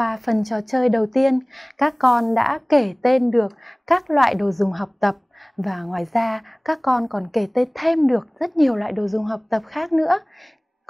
Qua phần trò chơi đầu tiên, các con đã kể tên được các loại đồ dùng học tập và ngoài ra các con còn kể tên thêm được rất nhiều loại đồ dùng học tập khác nữa.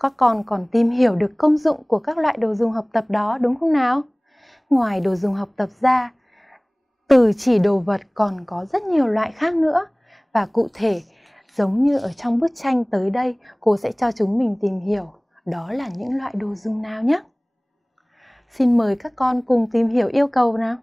Các con còn tìm hiểu được công dụng của các loại đồ dùng học tập đó đúng không nào? Ngoài đồ dùng học tập ra, từ chỉ đồ vật còn có rất nhiều loại khác nữa và cụ thể giống như ở trong bức tranh tới đây cô sẽ cho chúng mình tìm hiểu đó là những loại đồ dùng nào nhé xin mời các con cùng tìm hiểu yêu cầu nào.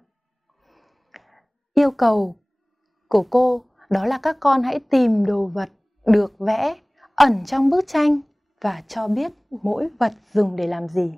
Yêu cầu của cô đó là các con hãy tìm đồ vật được vẽ ẩn trong bức tranh và cho biết mỗi vật dùng để làm gì.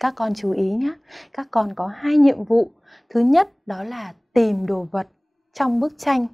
Các con chú ý nhé, các con có hai nhiệm vụ. Thứ nhất đó là tìm đồ vật trong bức tranh.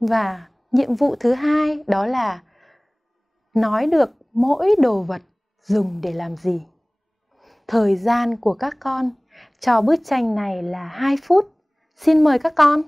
Và nhiệm vụ thứ hai đó là nói được mỗi đồ vật dùng để làm gì thời gian của các con. Cho bức tranh này là 2 phút. Xin mời các con.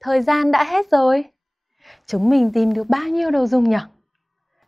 Thời gian đã hết rồi. Chúng mình tìm được bao nhiêu đồ dùng nhỉ?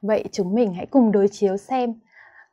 Vậy chúng mình hãy cùng đối chiếu xem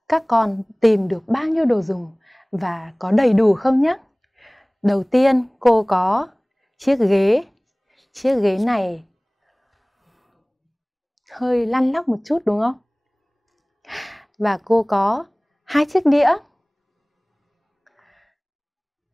các con tìm được bao nhiêu đồ dùng và có đầy đủ không nhé. Đầu tiên, cô có chiếc ghế. Chiếc ghế này hơi lăn lóc một chút, đúng không? Và cô có hai chiếc đĩa.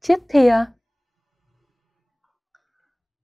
Chiếc thìa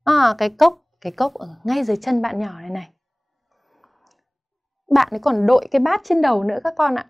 ờ, à cái cốc cái cốc ở ngay dưới chân bạn nhỏ này này. Bạn ấy còn đội cái bát trên đầu nữa các con ạ.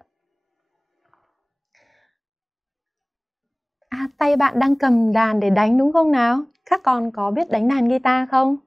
À tay bạn đang cầm đàn để đánh đúng không nào? Các con có biết đánh đàn guitar không?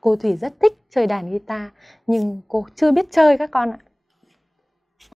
Cô thủy rất thích chơi đàn guitar, nhưng cô chưa biết chơi các con ạ.